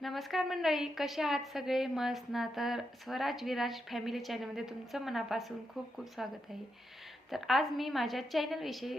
नमस्कार मंडळी कसे आहात सगळे? मस्त ना? तर स्वराज विराज फॅमिली चॅनलमध्ये तुमचं मनापासून खूप खूप स्वागत आहे. तर आज मी माझ्या चॅनलविषयी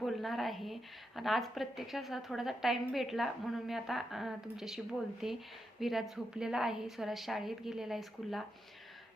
बोलणार आहे. आणि आज प्रत्यक्षात असा थोडासा टाईम भेटला म्हणून मी आता तुमच्याशी बोलते. विराज झोपलेला आहे स्वराज शाळेत गेलेला आहे स्कूलला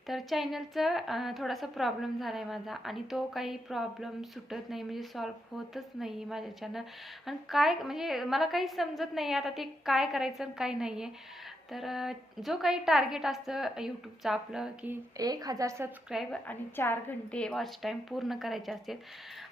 तर चॅनलचं थोडासा प्रॉब्लेम झाला आहे माझा आणि तो काही प्रॉब्लेम सुटत नाही म्हणजे सॉल्व होतच नाही माझ्याच्यानं आणि काय म्हणजे मला काही समजत नाही आता ते काय करायचं आणि काय नाही आहे तर जो काही टार्गेट असतं यूट्यूबचं आपलं की एक हजार सबस्क्राईब आणि चार घंटे वॉच टाईम पूर्ण करायचे असते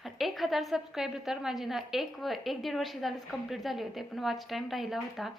आणि एक हजार सबस्क्राईबर तर माझे ना एक व एक दीड वर्ष झालंच कंप्लीट झाले होते पण वॉच टाईम राहिला होता.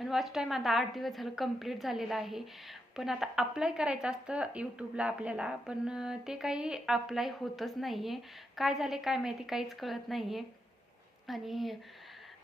आणि वॉच टाईम आता आठ दिवस झालं कंप्लीट झालेला आहे. पण आता अप्लाय करायचं असतं यूट्यूबला आपल्याला पण ते काही अप्लाय होतच नाही आहे काय झाले काय माहिती काहीच कळत नाही आहे आणि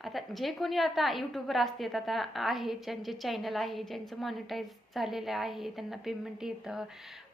आता जे कोणी आता यूट्यूबर असतात आता आहे ज्यांचे चॅनल आहे ज्यांचं मॉनिटाईज झालेलं आहे त्यांना पेमेंट येतं.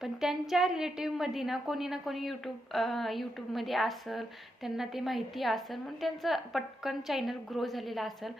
पण त्यांच्या रिलेटिव्हमध्ये ना कोणी ना कोणी यूट्यूब यूट्यूबमध्ये असेल त्यांना ते माहिती असेल म्हणून त्यांचं पटकन चॅनल ग्रो झालेलं असेल.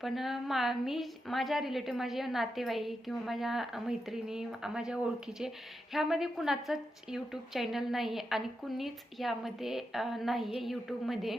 पण मा मी माझ्या रिलेटिव्ह माझे नातेवाईक किंवा माझ्या मैत्रिणी माझ्या ओळखीचे ह्यामध्ये कुणाचंच यूट्यूब चॅनल नाही आहे आणि कुणीच ह्यामध्ये नाही आहे यूट्यूबमध्ये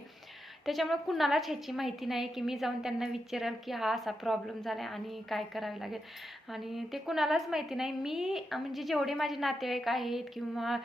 त्याच्यामुळे कुणालाच ह्याची माहिती नाही की मी जाऊन त्यांना विचाराल की हा असा प्रॉब्लेम झाला आहे आणि काय करावे लागेल. आणि ते कुणालाच माहिती नाही. मी म्हणजे जेवढे माझे नातेवाईक आहेत किंवा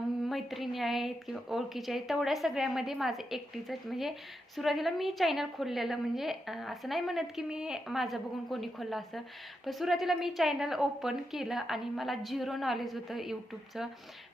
मैत्रिणी आहेत किंवा ओळखीचे आहेत तेवढ्या सगळ्यामध्ये माझं एकटीचं म्हणजे सुरुवातीला मी चॅनल खोललेलं म्हणजे असं नाही म्हणत की मी माझं बघून कोणी खोललं असं. पण सुरुवातीला मी चॅनल ओपन केलं आणि मला झिरो नॉलेज होतं यूट्यूबचं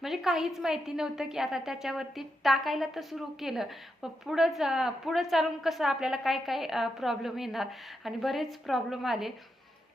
म्हणजे काहीच माहिती नव्हतं की आता त्याच्यावरती टाकायला तर सुरू केलं. पण पुढं जा पुढं चालून कसं आपल्याला काय काय प्रॉब्लेम येणार? आणि बरेच प्रॉब्लेम आले.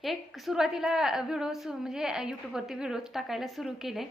एक सुरुवातीला व्हिडिओ सु म्हणजे यूट्यूबवरती व्हिडिओज टाकायला सुरू केले.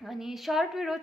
आणि शॉर्ट व्हिडिओ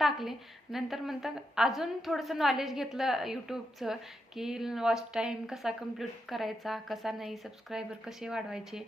टाकले. नंतर म्हणतात अजून थोडंसं नॉलेज घेतलं यूट्यूबचं की वॉच टाईम कसा कंप्लीट करायचा कसा नाही सबस्क्रायबर कसे वाढवायचे.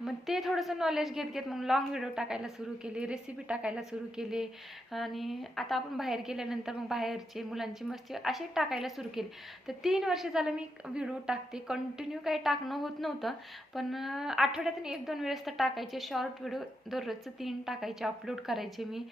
मग ते थोडंसं नॉलेज घेत घेत मग लॉंग व्हिडिओ टाकायला सुरू केले रेसिपी टाकायला सुरू केले. आणि आता आपण बाहेर गेल्यानंतर मग बाहेरचे मुलांची मस्ती असे टाकायला सुरू केले. तर तीन वर्ष झालं मी व्हिडिओ टाकते. कंटिन्यू काही टाकणं होत नव्हतं. पण आठवड्यातून एक दोन वेळेस तर टाकायचे. शॉर्ट व्हिडिओ दररोजचं तीन टाकायचे अपलोड करायचे मी.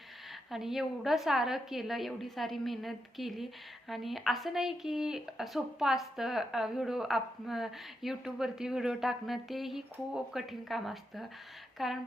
आणि एवढं सारं केलं एवढी सारी मेहनत केली. आणि असं नाही की सोपं असतं व्हिडिओ आप यूट्यूबवरती व्हिडिओ टाकणं तेही खूप कठीण काम असतं. कारण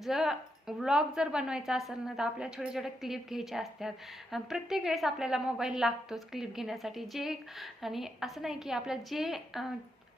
जर व्लॉग जर बनवायचा असेल ना तर आपल्याला छोट्या छोट्या क्लिप घ्यायच्या असतात. आणि प्रत्येक वेळेस आपल्याला मोबाईल लागतोच क्लिप घेण्यासाठी. जे आणि असं नाही की आपल्या जे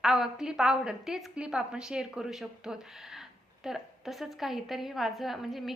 आव क्लिप आवडेल तेच क्लिप आपण शेअर करू शकतो. तर तसंच काहीतरी माझं म्हणजे मी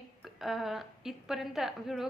इथपर्यंत व्हिडिओ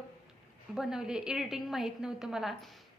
बनवले. एडिटिंग माहीत नव्हतं मला.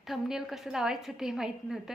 थंबनेल कसं लावायचं ते माहीत नव्हतं.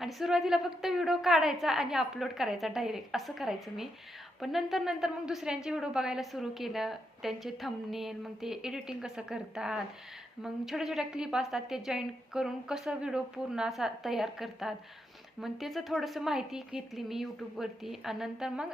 आणि सुरुवातीला फक्त व्हिडिओ काढायचा आणि अपलोड करायचा डायरेक्ट असं करायचं मी. पण नंतर नंतर मग दुसऱ्यांचे व्हिडिओ बघायला सुरू केलं. त्यांचे थंबनेल मग ते एडिटिंग कसं करतात मग छोट्या छोट्या क्लिप असतात ते जॉईन करून कसं व्हिडिओ पूर्ण असा तयार करतात. मग त्याचं थोडंसं माहिती घेतली मी यूट्यूबवरती आणि नंतर मग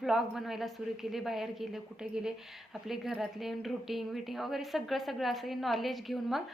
ब्लॉग बनवायला सुरू केले बाहेर गेले कुठे गेले आपले घरातले रुटीन विटिंग वगैरे सगळं सगळं असं नॉलेज घेऊन मग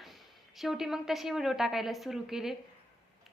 शेवटी मग तसे व्हिडिओ टाकायला सुरू केले.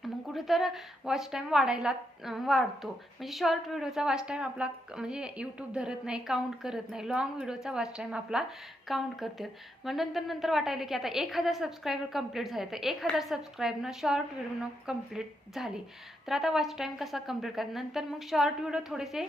मग कुठं तर वॉच टाईम वाढायला वाढतो. म्हणजे शॉर्ट व्हिडिओचा वॉच टाईम आपला म्हणजे यूट्यूब धरत नाही काउंट करत नाही. लॉंग व्हिडिओचा वॉच टाईम आपला काउंट करते. मग नंतर नंतर वाटायला की आता एक हजार सबस्क्रायबर कंप्लीट झाले. तर एक हजार सबस्क्राईबनं शॉर्ट व्हिडिओनं कंप्लीट झाली. तर आता वॉच टाईम कसा कंप्लीट करायचा नंतर मग शॉर्ट व्हिडिओ थोडेसे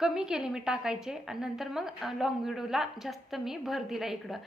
कमी केले मी टाकायचे आणि नंतर मग लॉंग व्हिडिओला जास्त मी भर दिला इकडं.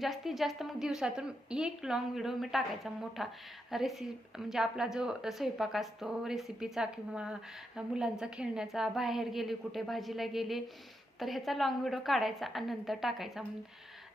जास्तीत जास्त मग दिवसातून एक लॉंग व्हिडिओ मी टाकायचा मोठा. रेसिपी म्हणजे आपला जो स्वयंपाक असतो रेसिपीचा किंवा मुलांचा खेळण्याचा बाहेर गेले कुठे भाजीला गेले तर ह्याचा लॉंग व्हिडिओ काढायचा आणि नंतर टाकायचा.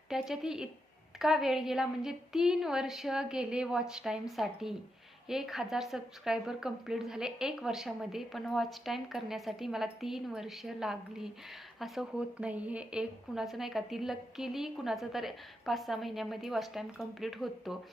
त्याच्यातही इतका वेळ गेला म्हणजे तीन वर्ष गेले वॉच टाईमसाठी एक हजार सबस्क्रायबर कंप्लीट झाले एक वर्षामध्ये पण वॉच टाईम करण्यासाठी मला तीन वर्ष लागली. असं होत नाही आहे एक कुणाचं नाही का ती लक्कीली कुणाचं तर पाच सहा महिन्यामध्ये वॉच टाईम कंप्लीट होतो.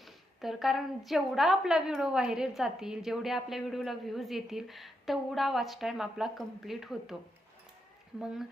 तर कारण जेवढा आपला व्हिडिओ व्हायरल जातील जेवढे आपल्या व्हिडिओला व्ह्यूज येतील तेवढा वॉच टाईम आपला कंप्लीट होतो. मग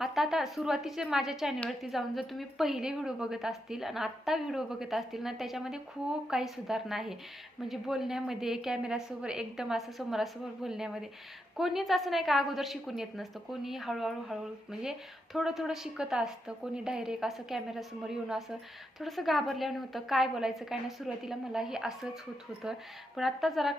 आता आता सुरुवातीचे माझ्या चॅनलवरती जाऊन जर तुम्ही पहिले व्हिडिओ बघत असतील आणि आत्ता व्हिडिओ बघत असतील ना त्याच्यामध्ये खूप काही सुधारणा आहे. म्हणजे बोलण्यामध्ये कॅमेऱ्यासमोर एकदम असं समोरासमोर बोलण्यामध्ये. कोणीच असं नाही का अगोदर शिकून येत नसतं. कोणी हळूहळू हळूहळू म्हणजे थोडं थोडं शिकत असतं. कोणी डायरेक्ट असं कॅमेऱ्यासमोर येऊन असं थोडंसं घाबरल्यानं होतं. काय बोलायचं काय नाही. सुरुवातीला मलाही असंच होत होतं. पण आत्ता जरा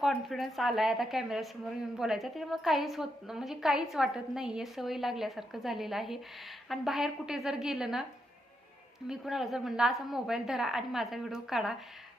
कॉन्फिडन्स आला आहे आता कॅमेऱ्यासमोर येऊन बोलायचं त्याच्यामुळे काहीच होत म्हणजे काहीच वाटत नाही आहे सवय लागल्यासारखं झालेलं आहे. आणि बाहेर कुठे जर गेलं ना मी कुणाला जर म्हणलं असा मोबाईल धरा आणि माझा व्हिडिओ काढा.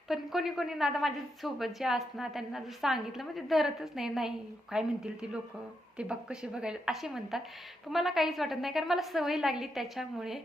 पण कोणी कोणी ना आता माझ्या सोबत जे असणार त्यांना जर सांगितलं म्हणजे धरतच नाही नाही काय म्हणतील ती लोक? ते बघ कसे बघायला असे म्हणतात. पण मला काहीच वाटत नाही कारण मला सवय लागली त्याच्यामुळे.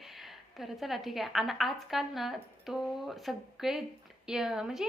तर चला ठीक आहे. आणि आजकाल ना तो सगळे म्हणजे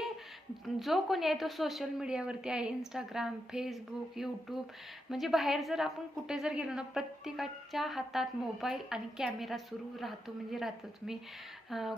जो कोणी आहे तो सोशल मीडियावरती आहे इंस्टाग्राम फेसबुक यूट्यूब म्हणजे बाहेर जर आपण कुठे जर गेलो ना प्रत्येकाच्या हातात मोबाईल आणि कॅमेरा सुरू राहतो. म्हणजे राहतो तुम्ही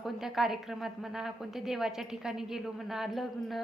कोणत्या कार्यक्रमात म्हणा कोणत्या देवाच्या ठिकाणी गेलो म्हणा लग्न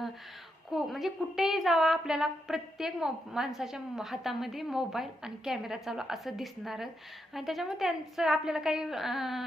खूप म्हणजे कुठेही जावा आपल्याला प्रत्येक मो माणसाच्या हातामध्ये मोबाईल आणि कॅमेरा चालू असं दिसणारच. आणि त्याच्यामुळे त्यांचं आपल्याला काही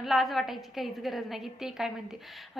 लाज वाटायची काहीच गरज नाही की ते काय म्हणते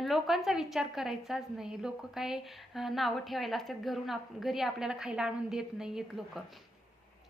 लोकांचा विचार करायचाच नाही. लोक काय नावं ठेवायला असतात. घरून आप घरी आपल्याला खायला आणून देत नाही आहेत लोक.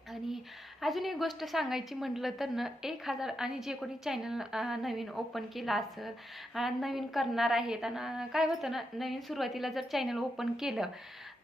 आणि अजून एक गोष्ट सांगायची म्हटलं तर न एक हजार आणि जे कोणी चॅनल नवीन ओपन केलं असेल आणि नवीन करणार आहेत. आणि काय होतं ना नवीन सुरुवातीला जर चॅनल ओपन केलं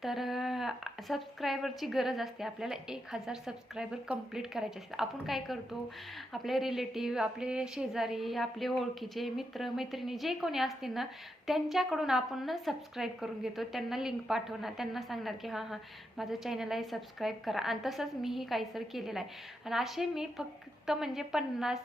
तर सबस्क्रायबरची गरज असते. आपल्याला एक हजार सबस्क्रायबर कंप्लीट करायचे असते आपण काय करतो? आपले रिलेटिव्ह आपले शेजारी आपले ओळखीचे मित्र मैत्रिणी जे कोणी असतील ना त्यांच्याकडून आपण ना सबस्क्राईब करून घेतो. त्यांना लिंक पाठवणार त्यांना सांगणार की हां हां माझं चॅनल आहे सबस्क्राईब करा. आणि तसंच मीही काहीतरी केलेलं आहे. आणि असे मी फक्त म्हणजे पन्नास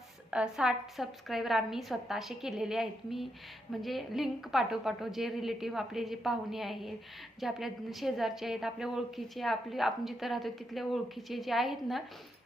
साठ सबस्क्रायबर आम्ही स्वतः असे केलेले आहेत. मी म्हणजे लिंक पाठव पाठव. जे रिलेटिव्ह आपले जे पाहुणे आहेत जे आपल्या शेजारचे आहेत आपल्या ओळखीचे आपले आपण जिथं राहतो तिथल्या ओळखीचे जे आहेत ना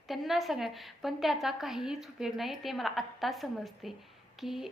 त्यांना सगळ्या पण त्याचा काहीच उपयोग नाही. ते मला आत्ता समजते की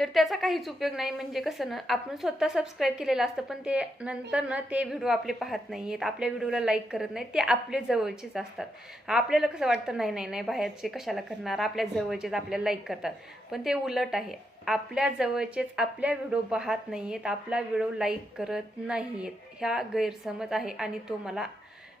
तर त्याचा काहीच उपयोग नाही. म्हणजे कसं ना आपण स्वतः सबस्क्राईब केलेलं असतं पण ते नंतर ना ते व्हिडिओ आपले पाहत नाही आहेत आपल्या व्हिडिओला लाईक करत नाही ते आपले जवळचेच असतात. आपल्याला कसं वाटतं नाही नाही नाही बाहेरचे कशाला करणार? आपल्या जवळचेच आपल्याला लाईक करतात. पण ते उलट आहे. आपल्या जवळचेच आपल्या व्हिडिओ पाहत नाही आहेत आपला व्हिडिओ लाईक करत नाही आहेत ह्या गैरसमज आहे आणि तो मला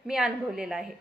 मी अनुभवलेला आहे.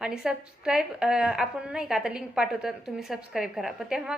आणि सबस्क्राईब आपण नाही का आता लिंक पाठवतो तुम्ही सबस्क्राईब करा. पण तेव्हा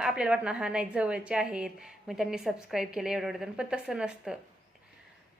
आपल्याला वाटणार हा नाही जवळचे आहेत. मग त्यांनी सबस्क्राईब केलं एवढं एवढं. पण तसं नसतं.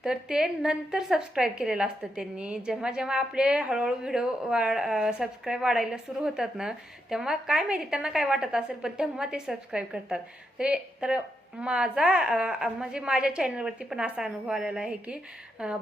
तर ते नंतर सबस्क्राईब केलेलं असतं त्यांनी. जेव्हा जेव्हा आपले हळूहळू व्हिडिओ वाढ सबस्क्राईब वाढायला सुरू होतात ना तेव्हा काय माहिती त्यांना काय वाटत असेल पण तेव्हा ते सबस्क्राईब करतात. ते तर माझा म्हणजे माझ्या चॅनलवरती पण असा अनुभव आलेला आहे की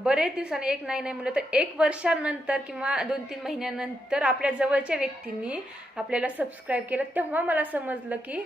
बरेच दिवसांनी एक नाही नाही म्हणलं तर एक वर्षानंतर किंवा दोन तीन महिन्यानंतर आपल्या जवळच्या व्यक्तींनी आपल्याला सबस्क्राईब केलं. तेव्हा मला समजलं की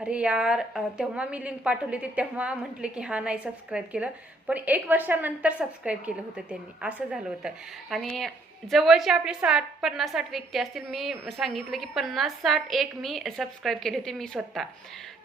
अरे यार तेव्हा मी लिंक पाठवली ती तेव्हा म्हटले की हा नाही सबस्क्राईब केलं. पण एक वर्षानंतर सबस्क्राईब केलं होतं त्यांनी. असं झालं होतं. आणि जवळचे आपले साठ पन्नास साठ व्यक्ती असतील मी सांगितलं की पन्नास साठ एक मी सबस्क्राईब केले होते मी स्वतः.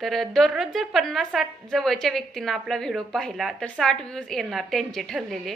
तर दररोज जर पन्नास साठ जवळच्या व्यक्तींना आपला व्हिडिओ पाहिला तर साठ व्ह्यूज येणार त्यांचे ठरलेले.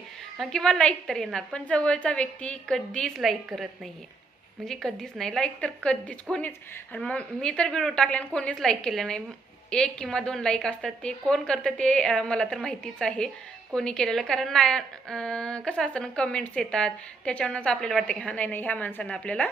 किंवा लाईक तर येणार पण जवळचा व्यक्ती कधीच लाईक करत नाही म्हणजे कधीच नाही. लाईक तर कधीच कोणीच. आणि मग मी तर व्हिडिओ टाकल्याने कोणीच लाईक केलं नाही. एक किंवा दोन लाईक असतात ते कोण करतं ते मला तर माहितीच आहे. कोणी केलेलं कारण ना कसं असतं ना कमेंट्स येतात. त्याच्यावरूनच आपल्याला वाटतं की हा नाही नाही ह्या माणसानं आपल्याला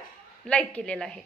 लाईक केलेलं आहे.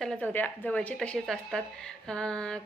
चला जाऊ द्या. जवळचे तसेच असतात.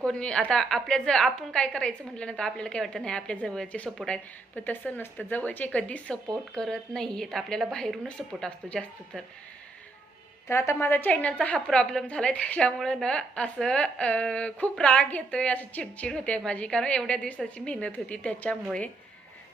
कोणी आता आपल्या ज आपण काय करायचं म्हटल्यानंतर आपल्याला काय वाटतं नाही आपल्या जवळचे सपोर्ट आहेत. पण तसं नसतं. जवळचे कधीच सपोर्ट करत नाही आहेत आपल्याला बाहेरूनच सपोर्ट असतो जास्त तर. तर आता माझा चॅनलचा हा प्रॉब्लेम झालाय त्याच्यामुळं ना असं खूप राग येतोय असं चिडचिड होते माझी कारण एवढ्या दिवसाची मेहनत होती त्याच्यामुळे.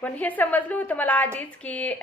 पण हे समजलं होतं मला आधीच की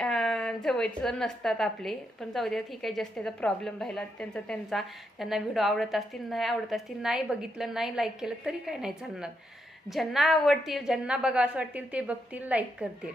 जवळचं नसतात आपले पण जाऊ द्या ठीक आहे जस्ट त्याचा प्रॉब्लेम राहिला त्यांचा त्यांचा त्यांना व्हिडिओ आवडत असतील नाही आवडत असतील नाही बघितलं नाही लाईक केलं तरी काय नाही चालणार. ज्यांना आवडतील ज्यांना बघा असं वाटतील ते बघतील लाईक करतील.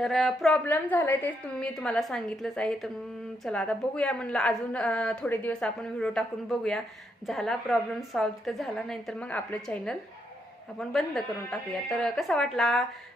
तर प्रॉब्लेम झालाय ते तुम्ही तुम्हाला सांगितलंच आहे. तर चला आता बघूया म्हणलं अजून थोडे दिवस आपण व्हिडिओ टाकून बघूया. झाला प्रॉब्लेम सॉल्व तर झाला नाही तर मग आपलं चॅनल आपण बंद करून टाकूया. तर कसा वाटला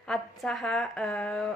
आजचा हा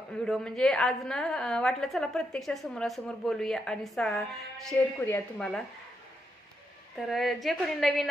व्हिडिओ? म्हणजे आज ना वाटलं चला प्रत्यक्ष समोरासमोर बोलूया आणि सा शेअर करूया तुम्हाला. तर जे कोणी नवीन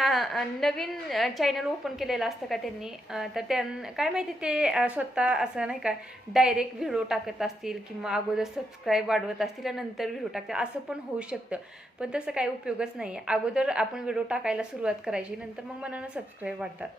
नवीन चॅनल ओपन केलेलं असतं का त्यांनी तर त्यां काय माहिती ते स्वतः असं नाही का डायरेक्ट व्हिडिओ टाकत असतील किंवा अगोदर सबस्क्राईब वाढवत असतील आणि नंतर व्हिडिओ टाकतील असं पण होऊ शकतं. पण तसं काही उपयोगच नाही. आहे अगोदर आपण व्हिडिओ टाकायला सुरुवात करायची नंतर मग मनानं सबस्क्राईब वाढतात.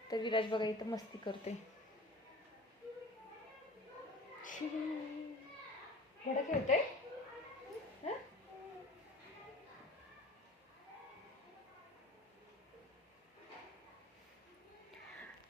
तर विराज बघा इथं मस्ती करते. खेळतोय?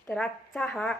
तर आजचा हा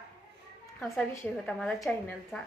असा विषय होता माझा चॅनलचा.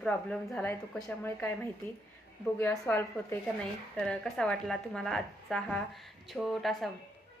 प्रॉब्लेम झाला आहे तो कशामुळे काय माहिती? बघूया सॉल्व होते का नाही? तर कसा वाटला तुम्हाला आजचा हा छोटासा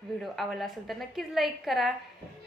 व्हिडिओ आवडला असेल तर नक्कीच लाईक करा.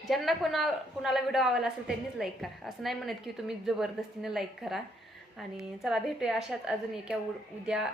ज्यांना कोणा कोणाला व्हिडिओ आवडला असेल त्यांनीच लाईक करा. असं नाही म्हणत की तुम्ही जबरदस्तीने लाईक करा. आणि चला भेटूया अशाच अजून एका उ- उद्या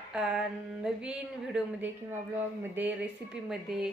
नवीन व्हिडिओमध्ये किंवा ब्लॉगमध्ये रेसिपीमध्ये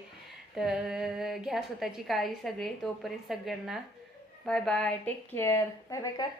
तर घ्या स्वतःची काळजी सगळे. तोपर्यंत सगळ्यांना bye bye take care bye bye कर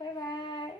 बाय बाय